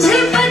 to take